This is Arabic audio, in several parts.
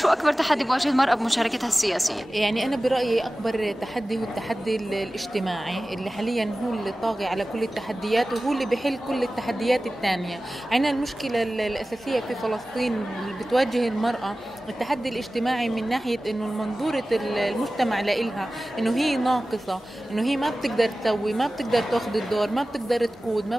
شو أكبر تحدي بواجه المرأة بمشاركتها السياسية؟ يعني أنا برأيي أكبر تحدي هو التحدي الاجتماعي اللي حاليا هو اللي طاغي على كل التحديات وهو اللي بحل كل التحديات الثانية عندنا المشكلة الأساسية في فلسطين اللي بتواجه المرأة التحدي الاجتماعي من ناحية إنه منظورة المجتمع لإلها إنه هي ناقصة إنه هي ما بتقدر تسوي ما بتقدر تاخذ الدور ما بتقدر تقود ما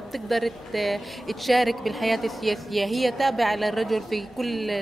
بتقدر تشارك بالحياة السياسية. هي تابعة للرجل في كل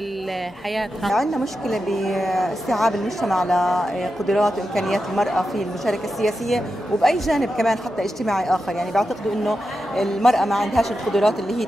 حياتها. عندنا مشكلة باستيعاب المجتمع لقدرات وإمكانيات المرأة في المشاركة السياسية وبأي جانب كمان حتى اجتماعي آخر. يعني بيعتقدوا إنه المرأة ما عندهاش القدرات اللي هي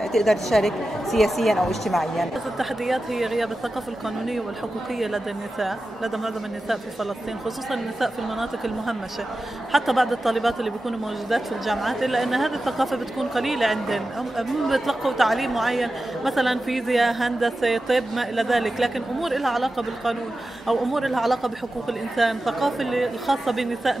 تقدر تشارك سياسيا أو اجتماعيا. التحديات هي غياب الثقافة القانونية والحقوقية لدى النساء لدى معظم النساء في فلسطين خصوصا النساء في المناطق المهمشة حتى بعض الطالبات اللي بيكونوا موجودات في الجامعات إلا أن هذه الثقافة بتكون قليلة عندهم هم بتلقوا تعليم معين مثلا فيزياء هندسة طب ما إلى ذلك. لكن أمور لها علاقة بالقانون أو أمور لها علاقة بحقوق الإنسان ثقافة الخاصة بالنساء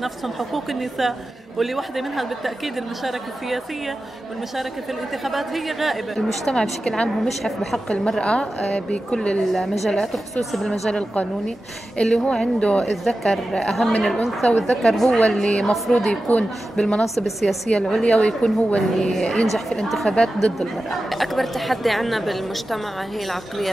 نفسهم حقوق النساء واللي واحدة منها بالتأكيد المشاركة السياسية والمشاركة في الانتخابات هي غائبة. المجتمع بشكل عام هو مشحف بحق المرأة بكل المجالات وخصوصا بالمجال القانوني اللي هو عنده الذكر أهم من الأنثى والذكر هو اللي مفروض يكون بالمناصب السياسية العليا ويكون هو اللي ينجح في الانتخابات ضد المرأة. أكبر تحدي عندنا بالمجتمع هي العقلية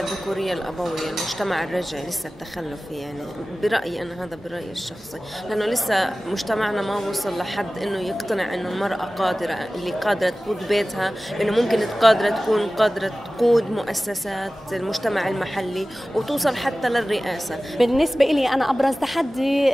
الذكورية الأبوية. المجتمع الرجعي لسه التخلف يعني. برأيي أنا هذا برأيي الشخصي. لأنه لسه مجتمعنا ما وصل لحد إنه يقتنع إنه المرأة قادرة اللي قادرة تقود بيتها إنه ممكن قادرة تكون قادرة تقود مؤسسات المجتمع المحلي وتوصل حتى للرئاسة. بالنسبة لي أنا أبرز تحدي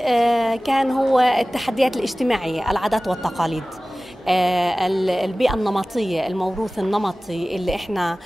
كان هو التحديات الاجتماعية العادات والتقاليد. البيئة النمطية الموروث النمطي اللي إحنا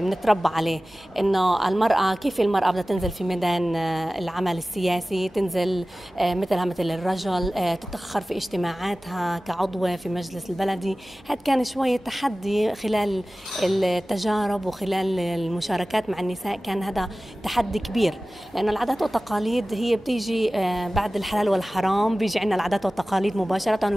بنتربى عليه. إنه المرأة كيف المرأة بدها تنزل في ميدان العمل السياسي؟ تنزل مثلها مثل الرجل تتأخر في اجتماعاتها كعضوة في مجلس البلدي. هذا كان شوية تحدي خلال التجارب وخلال المشاركات مع النساء. كان هذا تحدي كبير لأنه العادات والتقاليد هي بتيجي بعد الحلال والحرام. بيجي عندنا العادات والتقاليد مباشرة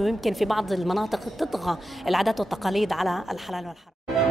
ويمكن في بعض المناطق تطغى العادات والتقاليد على الحلال والحرام.